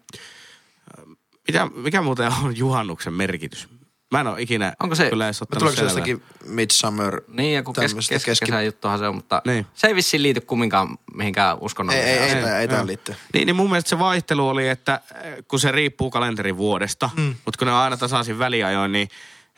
Mitä, mikä muuten on juhannuksen merkitys? Mä en ole ikinä Onko se- kyllä edes Mutta ottanut tuleeko se jostakin Midsummer? Niin, ja kun kes, kes, kesän juttuhan se on, mutta Niin. se ei vissiin liity kumminkaan mihinkään Ei, uskonnolliseen ei, ei, asiaan. ei, ei tähän liittyy. Niin, niin mun mielestä se vaihtelu oli, että eh, kun se riippuu kalenterin vuodesta, mm. mutta kun ne on aina tasaisin väliajoin, niin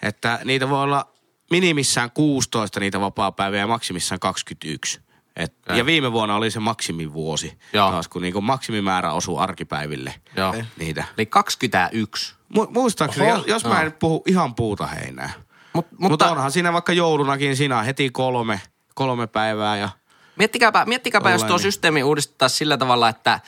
että niitä voi olla minimissään 16 niitä vapaa-päiviä ja maksimissaan 21. Et, ja viime vuonna oli se maksimivuosi Joo. taas, kun niinku maksimimäärä osuu arkipäiville Joo. niitä. Eli 21. Mu- muistaakseni, Oho. jos, jos mä en puhu ihan puuta heinää. Mut, Mutta mutta onhan siinä vaikka joulunakin, siinä on heti kolme, kolme päivää ja miettikääpä, miettikääpä jos tuo niin. systeemi uudistettaisiin sillä tavalla, että,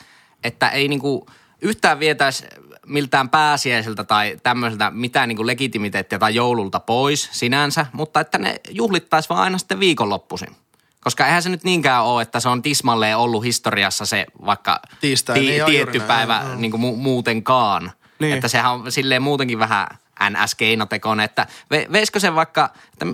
että ei niinku yhtään vietäisi miltään pääsiäiseltä tai tämmöiseltä mitään niinku legitimiteettiä tai joululta pois sinänsä, mutta että ne juhlittaisi vaan aina sitten viikonloppuisin. Koska eihän se nyt niinkään ole, että se on tismalleen ollut historiassa se vaikka Tiistai, niin joo, tietty juuri näin, päivä joo. niin kuin mu- muutenkaan. Niin. Että sehän on silleen muutenkin vähän NS-keinotekoinen, että ve, veisikö sen vaikka, että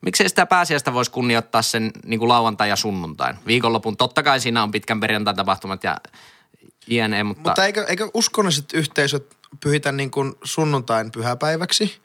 miksei sitä pääsiäistä voisi kunnioittaa sen niin kuin lauantai ja sunnuntain. Viikonlopun, totta kai siinä on pitkän perjantain tapahtumat ja jne, mutta, Mutta eikö, eikö uskonnolliset yhteisöt pyhitä niin kuin sunnuntain pyhäpäiväksi?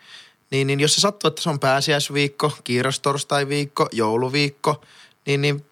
Niin, niin jos se sattuu, että se on pääsiäisviikko, kiirostorstai-viikko, jouluviikko, niin, niin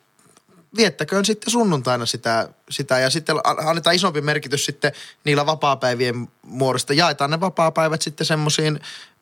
viettäköön sitten sunnuntaina sitä, sitä ja sitten annetaan isompi merkitys sitten niillä vapaapäivien muodosta. Jaetaan ne vapaapäivät sitten semmoisiin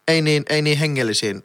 ei niin, ei niin hengellisiin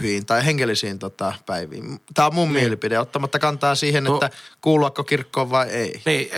pyhiin tai hengellisiin tota, päiviin. Tämä on mun Niin. mielipide, ottamatta kantaa siihen, Tuo- että kuuluako kirkkoon vai ei. Niin,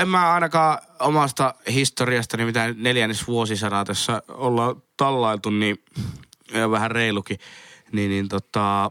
en mä ainakaan omasta historiastani, mitä neljännes vuosisadaa tässä ollaan tallailtu, niin vähän reilukin, niin, niin tota,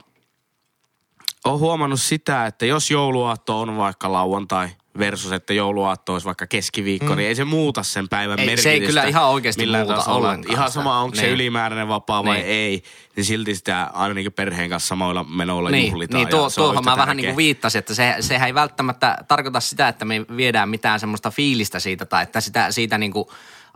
olen huomannut sitä, että jos jouluaatto on vaikka lauantai versus, että jouluaatto olisi vaikka keskiviikko, mm. niin ei se muuta sen päivän Ei, se ei merkitystä. kyllä ihan oikeasti muuta tasolla. ollenkaan Ihan sama, onko se Niin. ylimääräinen vapaa vai Niin. ei, niin silti sitä aina niin perheen kanssa samoilla menoilla niin, juhlitaan. niin tuo, se tuohon mä vähän niin tärkeä. kuin viittasin, että se, sehän ei välttämättä tarkoita sitä, että me viedään mitään semmoista fiilistä siitä tai että sitä, siitä niin kuin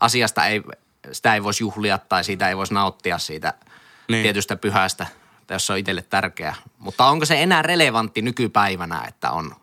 asiasta ei, sitä ei voisi juhlia tai siitä ei voisi nauttia siitä niin. Tietystä pyhästä, jos se on itselle tärkeä. Mutta onko se enää relevantti nykypäivänä, että on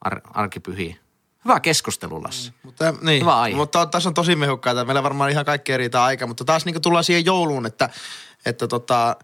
ar- arkipyhiä? Hyvä keskustelu, Lassi. Mutta, niin, Hyvä aihe. mutta tässä on tosi mehukkaita. Meillä varmaan ihan kaikkea riitä aika, mutta taas niin tullaan siihen jouluun, että, että tota,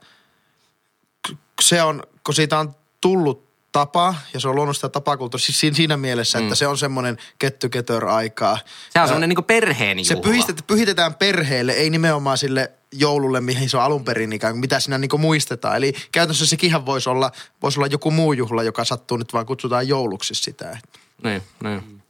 se on, kun siitä on tullut tapa, ja se on luonut sitä tapakulttuuria siis siinä, mielessä, että se on semmoinen kettyketör-aikaa. Se on semmoinen niin perheen Se juhla. pyhistet, pyhitetään perheelle, ei nimenomaan sille joululle, mihin se on alun perin ikään kuin, mitä siinä niin muistetaan. Eli käytännössä sekin voisi olla, voisi olla joku muu juhla, joka sattuu nyt vaan kutsutaan jouluksi sitä. Niin, niin.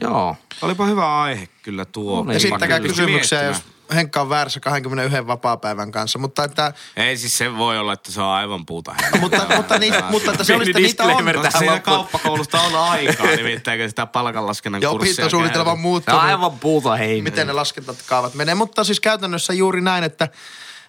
Joo. Olipa hyvä aihe kyllä tuo. No Ja niin, sittenkään kyllä. kysymyksiä, jos. Henkka on väärässä 21 vapaapäivän kanssa, mutta että, Ei siis se voi olla, että se on aivan puuta mutta, mutta, niin, mutta että se Pieni olisi, että niitä on. tähän siinä kauppakoulusta on aikaa, nimittäin sitä palkanlaskennan Ja kurssia muuttuu. on aivan puuta heinää. Miten ne laskentakaavat menee. Mutta siis käytännössä juuri näin, että,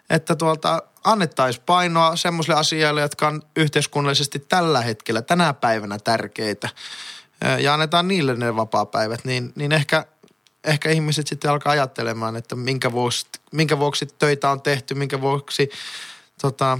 että tuolta annettaisiin painoa semmoisille asioille, jotka on yhteiskunnallisesti tällä hetkellä, tänä päivänä tärkeitä. Ja annetaan niille ne vapaapäivät, niin, niin ehkä, ehkä ihmiset sitten alkaa ajattelemaan, että minkä vuoksi, minkä vuoksi töitä on tehty, minkä vuoksi tota,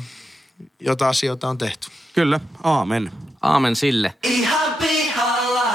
jota asioita on tehty. Kyllä, aamen. Aamen sille. Ihan pihalla.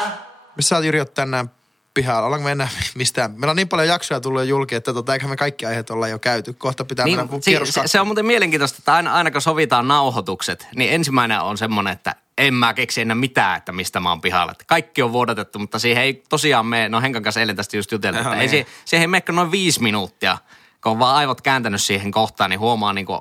Missä sä oot Jyri tänään pihalla? Ollaanko me enää mistään? Meillä on niin paljon jaksoja tullut jo julki, että tota, eiköhän me kaikki aiheet olla jo käyty. Kohta pitää Niin, mennä si- se, se on muuten mielenkiintoista, että aina, aina kun sovitaan nauhoitukset, niin ensimmäinen on semmoinen, että en mä keksi enää mitään, että mistä mä oon pihalla. Että kaikki on vuodatettu, mutta siihen ei tosiaan mene, no Henkan kanssa eilen tästä just juteltu, Joo, että ei, niin. se, siihen ei mene noin viisi minuuttia. Kun on vaan aivot kääntänyt siihen kohtaan, niin huomaa niin kuin,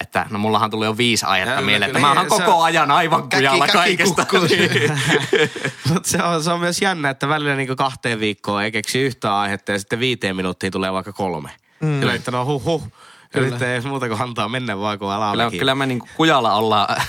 että no mullahan tuli jo viisi aihetta Kyllä, mieleen, että mä oon Se- koko ajan aivan kujalla kaikesta. Niin. Mutta se on, se on myös jännä, että välillä niin kahteen viikkoon ei keksi yhtään aihetta ja sitten viiteen minuuttiin tulee vaikka kolme. Mm. Kyllä, että no huh huh. Ja Kyllä. sitten ei muuta kuin antaa mennä vaan kun alaa Kyllä, kyllä me niin kujalla ollaan,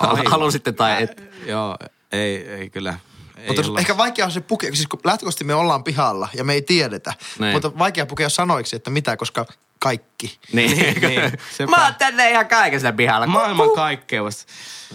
Aivan. halusitte tai et. Joo, ei, ei kyllä. Ei Mutta olla. ehkä vaikea on se pukea, siis kun lähtökohtaisesti me ollaan pihalla ja me ei tiedetä. Niin. Mutta vaikea pukea sanoiksi, että mitä, koska kaikki. Niin. Niin, niin, sepä. Mä oon tänne ihan kaikesta pihalla. Maailman kaikkeus.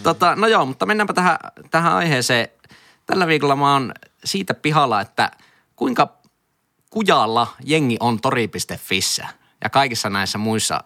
Tota, no joo, mutta mennäänpä tähän, tähän aiheeseen. Tällä viikolla mä oon siitä pihalla, että kuinka kujalla jengi on tori.fissä ja kaikissa näissä muissa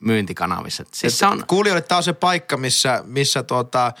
myyntikanavissa. Et Siis se on, Kuulijoille tämä on se paikka, missä, missä tuota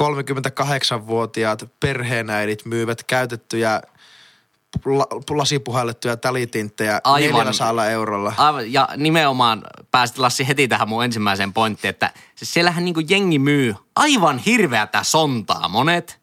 38-vuotiaat perheenäidit myyvät käytettyjä la, lasipuhallettuja talitinttejä Aivan. 400 eurolla. aivan, ja nimenomaan pääsit Lassi heti tähän mun ensimmäiseen pointtiin, että siellähän niinku jengi myy aivan hirveätä sontaa monet.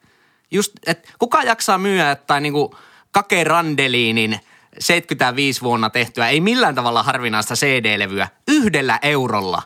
Just, että kuka jaksaa myyä tai niinku Kake Randeliinin 75 vuonna tehtyä, ei millään tavalla harvinaista CD-levyä, yhdellä eurolla.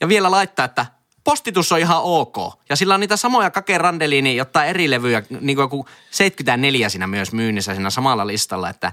Ja vielä laittaa, että postitus on ihan ok. Ja sillä on niitä samoja Kake Randeliini, jotta eri levyjä, niin kuin joku 74 siinä myös myynnissä siinä samalla listalla, että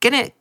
kene, mitä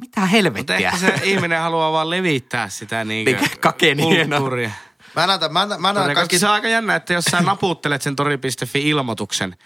Mutta helvettiä. ehkä se ihminen haluaa vaan levittää sitä niin Niin, kakeen hienoa. kulttuuria. Mä näytän, mä näytän, mä näytän kaikki... se on aika jännä, että jos sä naputtelet sen tori.fi-ilmoituksen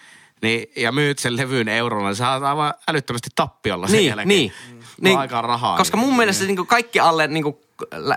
niin, ja myyt sen levyyn eurolla, niin sä oot aivan älyttömästi tappiolla sen niin, jälkeen. niin, niin. Aikaa rahaa. Koska mun mielestä niin kaikki alle niin kuin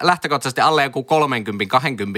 lähtökohtaisesti alle joku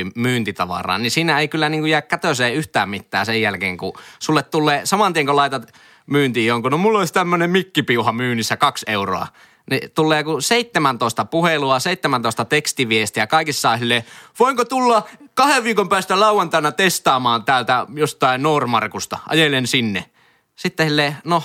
30-20 myyntitavaraa, niin siinä ei kyllä niin kuin jää kätöseen yhtään mitään sen jälkeen, kun sulle tulee, saman tien kun laitat myyntiin jonkun, no mulla olisi tämmöinen mikkipiuha myynnissä kaksi euroa, niin tulee joku 17 puhelua, 17 tekstiviestiä, kaikissa on voinko tulla kahden viikon päästä lauantaina testaamaan täältä jostain Normarkusta, ajelen sinne. Sitten silleen, no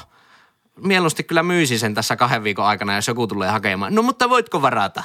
mieluusti kyllä myisi sen tässä kahden viikon aikana, jos joku tulee hakemaan. No mutta voitko varata?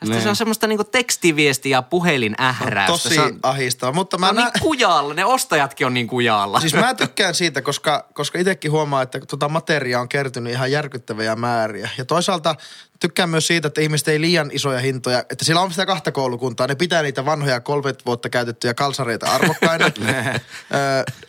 Ja sitten Niin. se on semmoista niinku tekstiviestiä ja puhelinähräystä. Tosi se on, ahistava, mutta se mä on nä- niin kujalla, ne ostajatkin on niin kujalla. Siis mä tykkään siitä, koska, koska itsekin huomaa, että tuota materiaa on kertynyt ihan järkyttäviä määriä. Ja toisaalta tykkään myös siitä, että ihmiset ei liian isoja hintoja, että sillä on sitä kahta koulukuntaa. Ne pitää niitä vanhoja 30 vuotta käytettyjä kalsareita arvokkaina. Ö,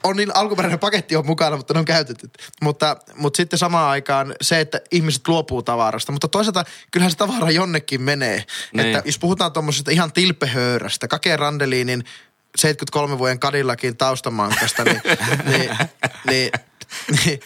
on niin alkuperäinen paketti on mukana, mutta ne on käytetty. Mutta, mutta sitten samaan aikaan se, että ihmiset luopuu tavarasta. Mutta toisaalta kyllähän se tavara jonnekin menee. Niin. Että jos puhutaan tuommoisesta ihan tilpehöyrästä, Kake Randeliinin 73 vuoden Kadillakin taustamankasta, niin, niin, niin, niin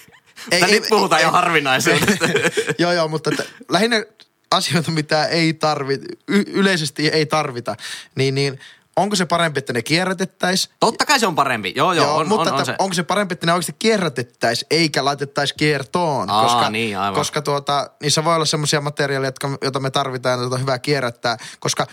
Mutta nyt puhutaan jo harvinaisuudesta. joo, joo, mutta että lähinnä asioita, mitä ei tarvita, y- yleisesti ei tarvita, niin, niin onko se parempi, että ne kierrätettäisiin? Totta kai se on parempi. Joo, joo, on, mutta on, on se. onko se parempi, että ne oikeasti kierrätettäisiin eikä laitettaisi kiertoon? Aa, koska, niin, aivan. koska tuota, niissä voi olla semmoisia materiaaleja, jotka, joita me tarvitaan ja joita on hyvä kierrättää. Koska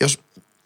jos,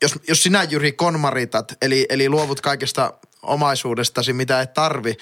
jos, jos sinä Jyri konmaritat, eli, eli luovut kaikesta omaisuudestasi, mitä et tarvi,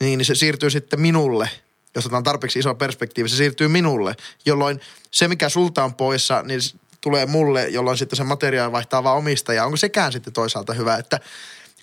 niin se siirtyy sitten minulle. Jos otetaan tarpeeksi iso perspektiivi, se siirtyy minulle, jolloin se, mikä sulta on poissa, niin tulee mulle, jolloin sitten se materiaali vaihtaa vaan omistajaa. Onko sekään sitten toisaalta hyvä? Että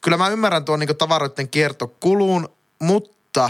kyllä mä ymmärrän tuon niin tavaroiden kiertokulun, mutta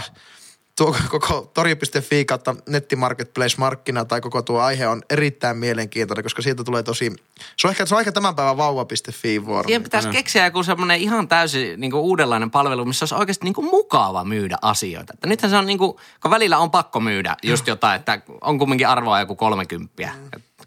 tuo koko tori.fi kautta nettimarketplace-markkina tai koko tuo aihe on erittäin mielenkiintoinen, koska siitä tulee tosi, se on ehkä, se on ehkä tämän päivän vauva.fi vuoro. Siihen pitäisi keksiä joku semmoinen ihan täysin niin kuin uudenlainen palvelu, missä olisi oikeasti niin kuin mukava myydä asioita. Että nythän se on niin kuin, kun välillä on pakko myydä just jotain, että on kumminkin arvoa joku 30,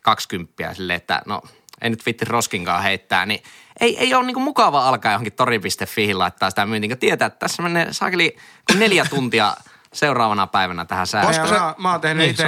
20 silleen, että no ei nyt vitti roskinkaan heittää, niin ei, ei ole niin mukava alkaa johonkin tori.fi laittaa sitä myyntiin, kun tietää, että tässä menee saakeli neljä tuntia seuraavana päivänä tähän säädöön. Koska se- mä, mä oon tehnyt Niin, itse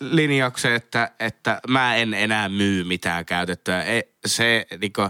linjauksen, että, että mä en enää myy mitään käytettyä. E, se, niinku,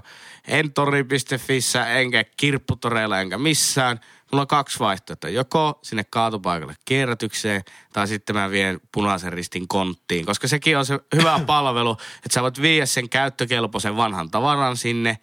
en tori.fissä, enkä kirpputoreilla, enkä missään. Mulla on kaksi vaihtoehtoa. Joko sinne kaatopaikalle kierrätykseen, tai sitten mä vien punaisen ristin konttiin. Koska sekin on se hyvä palvelu, että sä voit viedä sen käyttökelpoisen vanhan tavaran sinne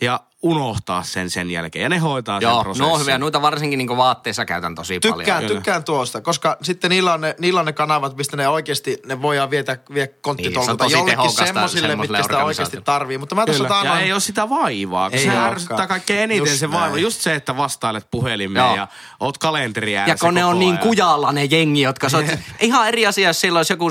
ja unohtaa sen sen jälkeen. Ja ne hoitaa sen Joo, prosessin. no on hyviä. Noita varsinkin niin vaatteissa käytän tosi paljon. Tykkään, tykkään tuosta, koska sitten niillä on, ne, niillä on ne kanavat, mistä ne oikeasti, ne voidaan vietä, vie Niin, se konttitolkulta on tosi jollekin semmoisille, mitkä sitä oikeasti tarvii. Mutta mä tässä otan Ja ei ole sitä vaivaa, kun Ei se ärsyttää kaikkein eniten Just se vaiva. näin. Just se, että vastailet puhelimeen Joo. ja oot kalenteri Ja kun ne on niin kujalla ne jengi, jotka sä ihan eri asia, jos sillä olisi joku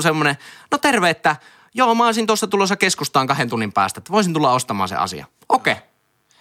semmoinen, no terve, että joo, mä olisin tuossa tulossa keskustaan kahden tunnin päästä, että voisin tulla ostamaan se asia. Okei,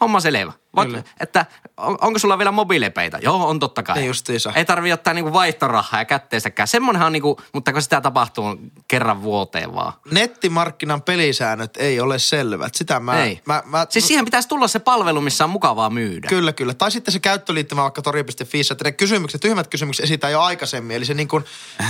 homma selvä. Voit, Kyllä. että on, onko sulla vielä mobiilepeitä? Joo, on totta kai. Niin justiinsa. Ei tarvi ottaa niinku vaihtorahaa ja kätteistäkään. Semmonenhan on niinku, mutta kun sitä tapahtuu kerran vuoteen vaan. nettimarkkinan pelisäännöt ei ole selvät. Sitä mä... Ei. mä, mä Siis siihen pitäisi tulla se palvelu, missä on mukavaa myydä. Kyllä, kyllä. Tai sitten se käyttöliittymä vaikka tori.fi, että ne kysymykset, tyhmät kysymykset esitään jo aikaisemmin. Eli se, niin kuin,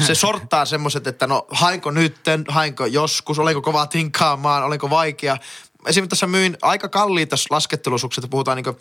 se sorttaa semmoiset, että no hainko nytten, hainko joskus, olenko kova tinkaamaan, olenko vaikea. Esimerkiksi tässä myin aika kalliita laskettelusukset, puhutaan niin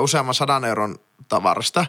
useamman sadan euron tavarasta.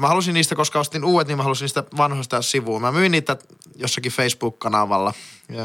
Mä halusin niistä, koska ostin uudet, niin mä halusin niistä vanhoista sivuun. Mä myin niitä jossakin Facebook-kanavalla. Ja,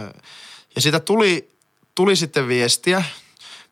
ja siitä tuli, tuli sitten viestiä,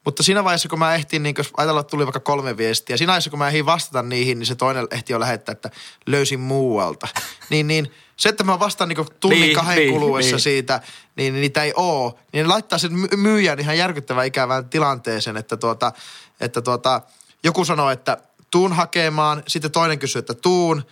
mutta siinä vaiheessa, kun mä ehtin, niin jos ajatellaan, että tuli vaikka kolme viestiä, siinä vaiheessa, kun mä ehdin vastata niihin, niin se toinen ehti jo lähettää, että löysin muualta. niin, niin se, että mä vastaan niin tunnin Niin, kahden niin, kuluessa niin. siitä, niin niitä ei oo. Niin ne laittaa sen my- myyjän ihan järkyttävän ikävään tilanteeseen, että, tuota, että tuota, joku sanoo, että tuun hakemaan, sitten toinen kysyy, että tuun.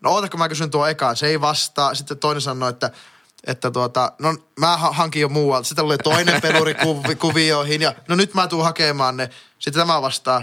No oota, kun mä kysyn tuo ekaan, se ei vastaa. Sitten toinen sanoo, että että tuota, no mä ha- hankin jo muualta. Sitten tulee toinen peluri kuvi, kuvioihin ja no nyt mä tuun hakemaan ne. Sitten tämä vastaa,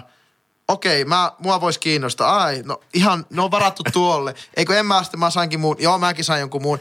okei, mä, mua vois kiinnostaa. Ai, no ihan, ne on varattu tuolle. Eikö en mä sitten, mä sainkin muun. Joo, mäkin sain jonkun muun.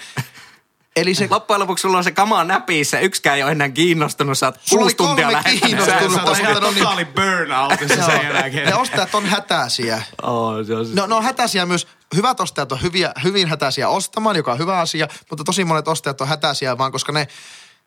Eli se, Loppujen lopuksi sulla on se kama näpissä, yksikään ei ole enää kiinnostunut, sä oot oli kuusi tuntia lähettänyt. kiinnostunut. Sä oot ihan no niin. totaali burnoutissa sen jälkeen. ne ostajat on hätäisiä. Oh, se on No, ne on hätäisiä myös. Hyvät ostajat on hyviä, hyvin hätäisiä ostamaan, joka on hyvä asia, mutta tosi monet ostajat on hätäisiä vaan, koska ne,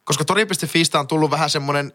koska tori.fistä on tullut vähän semmoinen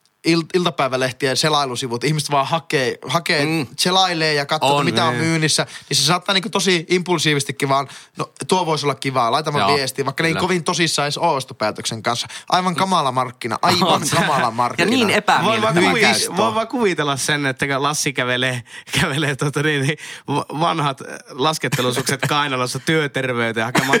il, iltapäivälehtien selailusivut. Ihmiset vaan hakee, hakee Mm. mm. selailee ja katsoo, On, mitä on niin. myynnissä. Niin se saattaa niinku tosi impulsiivistikin vaan, no tuo voisi olla kivaa, laita vaan Joo, viestiä, vaikka ne ei kovin tosissaan edes ostopäätöksen kanssa. Aivan kamala markkina, aivan On kamala markkina. Ja niin Voin epämiellyttävä voin vaan kuvitella sen, että Lassi kävelee, kävelee tota niin, niin, va- vanhat äh, laskettelusukset kainalossa työterveyteen hakemaan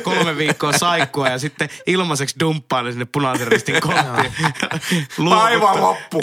kolme viikkoa saikkua ja sitten ilmaiseksi dumppaa ne sinne punaisen ristin konttiin. Aivan loppu.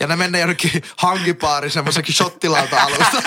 Ja ne menee jonnekin hankipaariin semmoisenkin shottilauta alusta.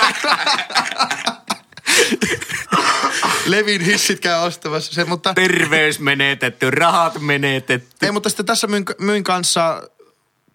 Levin hissit käy ostamassa sen, mutta... Terveys menetetty, rahat menetetty. Ei, mutta sitten tässä myin, myin kanssa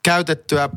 käytettyä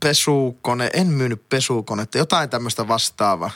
pesukone, en myynyt pesukonetta, jotain tämmöistä vastaavaa.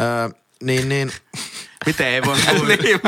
Öö, niin, niin, Miten ei voi Niin?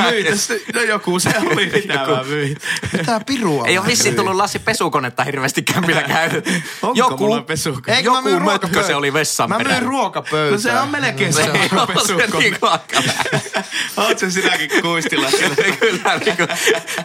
No joku se oli, mitä mä myin. mitä pirua Ei ole vissiin myin? tullut Lassi pesukonetta hirveästi kämpillä käytetty. Onko mulla pesukone? Eikö mä joku mötkö ruokapöytä? se oli vessan Mä myin ruokapöytää. No se on melkein se. se on- pesukone. niin Oot sä sinäkin kuistilla siellä? Kyllä, niin, kuin,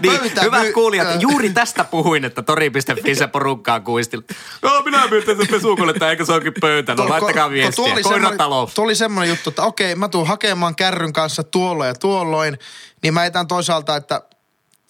niin Pöytä hyvät myy- kuulijat, juuri tästä puhuin, että tori.fi se porukkaa kuistilla. Joo, minä myytin sen pesukonetta, eikö se onkin pöytä? No laittakaa viestiä. Koiratalous. Tuo oli semmoinen juttu, että okei, mä tuun hakemaan kärryn kanssa tuolloin ja tuolloin, niin mä etän toisaalta, että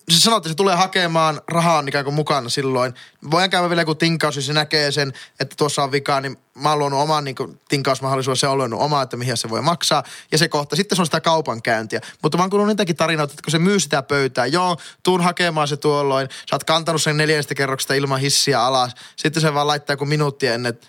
se sanoo, että se tulee hakemaan rahaa ikään kuin mukana silloin. Voidaan käydä vielä joku tinkaus, jos se näkee sen, että tuossa on vikaa, niin mä oon luonut oman niin tinkausmahdollisuuden, se on luonut omaa, että mihin se voi maksaa. Ja se kohta, sitten se on sitä kaupankäyntiä. Mutta mä oon kuullut niitäkin tarinoita, että kun se myy sitä pöytää, joo, tuun hakemaan se tuolloin, sä oot kantanut sen neljännestä kerroksesta ilman hissiä alas. Sitten se vaan laittaa joku minuutti ennen, että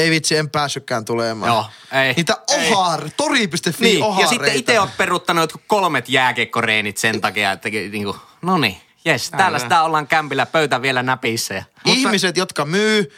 ei vitsi, en päässytkään tulemaan. Joo, ei. Niitä ohar, tori.fi Niin, ohareita. ja sitten itse oot peruttanut jotkut kolmet jääkekkoreenit sen takia, että niinku, no niin, jes, täällä sitä ollaan kämpillä, pöytä vielä näpissä. Ja, Ihmiset, jotka myy,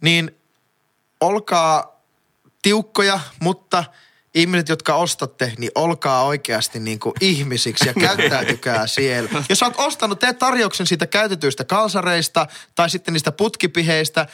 niin olkaa tiukkoja, mutta ihmiset, jotka ostatte, niin olkaa oikeasti niin kuin ihmisiksi ja käyttäytykää siellä. Jos sä oot ostanut, teet tarjouksen siitä käytetyistä kalsareista tai sitten niistä putkipiheistä,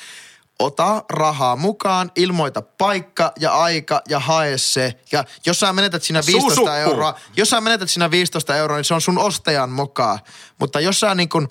ota rahaa mukaan, ilmoita paikka ja aika ja hae se. Ja jos sä menetät siinä 15 Suusuppu. euroa, jos sä menetät siinä 15 euroa, niin se on sun ostajan mukaan. Mutta jos sä niin kuin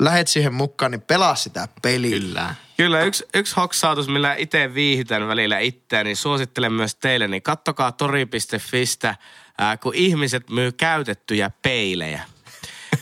lähet siihen mukaan, niin pelaa sitä peliä. kyllä. Kyllä, yksi, yksi hoksautus, millä itse viihdytän välillä itseäni, niin suosittelen myös teille, niin kattokaa tori.fistä, ää, kun ihmiset myy käytettyjä peilejä.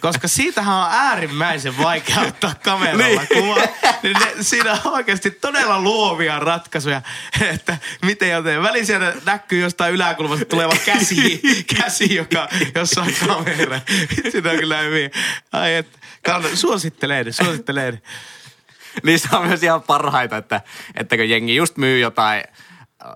Koska siitähän on äärimmäisen vaikea ottaa kameralla niin. kuva. Niin ne, siinä on oikeasti todella luovia ratkaisuja, että miten joten. Väliin sieltä näkyy jostain yläkulmasta tuleva käsi, käsi joka, jossa on kamera. Sitä on kyllä hyvin. Ai et, kannat- suosittelen, suosittelen. Niissä on myös ihan parhaita, että, että kun jengi just myy jotain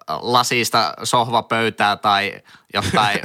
lasista sohvapöytää tai jotain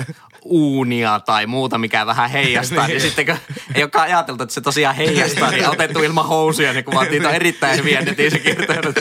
uunia tai muuta, mikä vähän heijastaa, niin sitten kun ei olekaan ajateltu, että se tosiaan heijastaa, niin otettu ilman housuja ne kuvat. Niitä on erittäin hyviä netissä kertonut.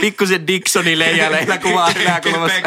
Pikkusen Dixoni leijäleillä kuvaa yläkulmassa.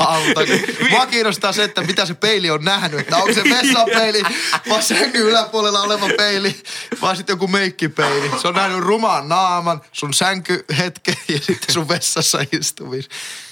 Auta. Mua kiinnostaa se, että mitä se peili on nähnyt. Että onko se vessapeili, vai sängyn yläpuolella oleva peili, vai sitten joku meikkipeili. Se on nähnyt rumaan naaman, sun sänkyhetken ja sitten sun vessassa istumis.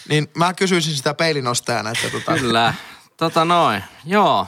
Niin mä kysyisin sitä peilinostajana, että tota, Kyllä. Tota noin. Joo.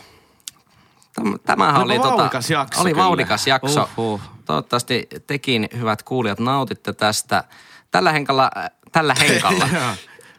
Täm- Tämähän Olipa oli, tota, jakso oli kyllä. vauhdikas jakso. Uhuh. Toivottavasti tekin, hyvät kuulijat, nautitte tästä. Tällä henkalla, tällä henkalla.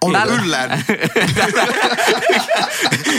On Tällä- yllään.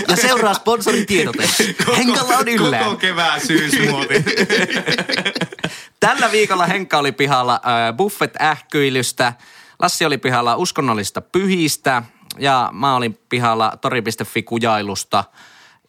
ja seuraa sponsorin tiedote. Henkalla on yllään. Koko kevään syysmuoti. Tällä viikolla Henkka oli pihalla äh, buffet-ähkyilystä, Lassi oli pihalla uskonnollista pyhistä ja mä olin pihalla tori.fi-kujailusta.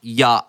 Ja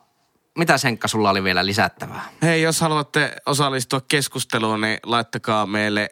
mitä Henkka sulla oli vielä lisättävää? Hei, jos haluatte osallistua keskusteluun, niin laittakaa meille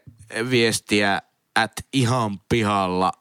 viestiä at ihan pihalla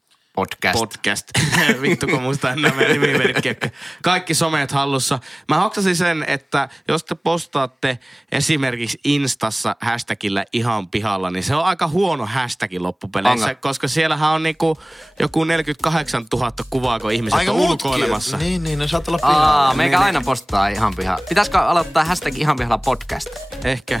Podcast. podcast. Vittu, kun muista enää meidän nimimerkkiä. Kaikki somet hallussa. Mä hoksasin sen, että jos te postaatte esimerkiksi Instassa hashtagillä ihan pihalla, niin se on aika huono hashtag loppupeleissä, Onko? koska siellähän on niinku joku 48 000 kuvaa, kun ihmiset Aika on ulkoilemassa. Niin, niin, ne saattaa olla Aa, pihalla. meikä Niin, aina postaa ihan piha. Pitäisikö aloittaa hashtag ihan pihalla podcast? Ehkä,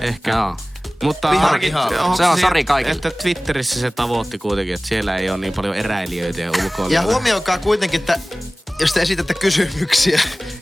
ehkä. Joo. Mutta pihalla. hoksasin, Se on sori kaikille. Että Twitterissä se tavoitti kuitenkin, että siellä ei ole niin paljon eräilijöitä ja ulkoilijoita. Ja huomioikaa kuitenkin, että jos te esitätte kysymyksiä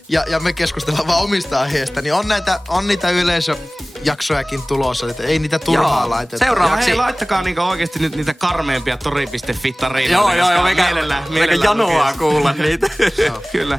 ja, ja me keskustellaan vaan omista aiheista, niin on, näitä, on niitä yleisöjaksojakin tulossa, että ei niitä turhaa Joo. laiteta. Ja Seuraavaksi. hei, laittakaa niinku oikeasti nyt niitä karmeimpia tori.fi-tarinoita. Joo, joo, joo, meikä, mielellään, meikä mielellään janoaa lukee. kuulla niitä. Kyllä.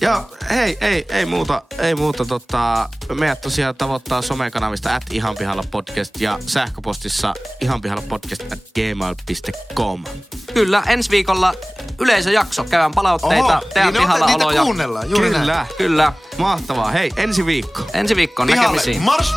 Ja hei, ei, ei muuta, ei muuta tota, meidät tosiaan tavoittaa somekanavista at ihanpihalla podcast ja sähköpostissa ihanpihallapodcast at gmail.com. Kyllä, ensi viikolla yleisöjakso. Käydään palautteita, Oho, tehdään niin pihalla niitä oloja. kuunnellaan, juuri Kyllä. näin. Kyllä. Mahtavaa. Hei, ensi viikko. Ensi viikkoon Pihalle, näkemisiin. mars!